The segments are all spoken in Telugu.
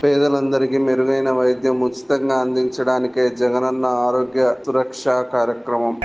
పేదలందరికీ మెరుగైన వైద్యం ఉచితంగా అందించడానికే జగనన్న ఆరోగ్య సురక్ష కార్యక్రమం.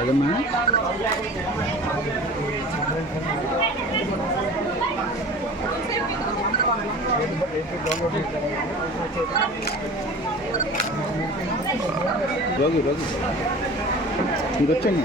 అదమ్మా రోగి రోగి ఇది వచ్చండి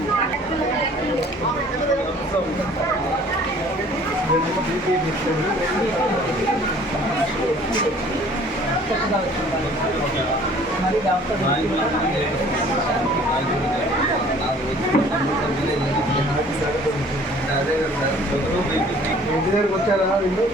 ఇంటి దగ్గరికి వచ్చారా వీళ్ళు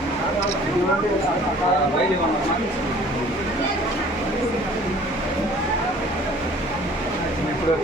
ఇప్పుడు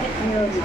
すみませ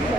ん。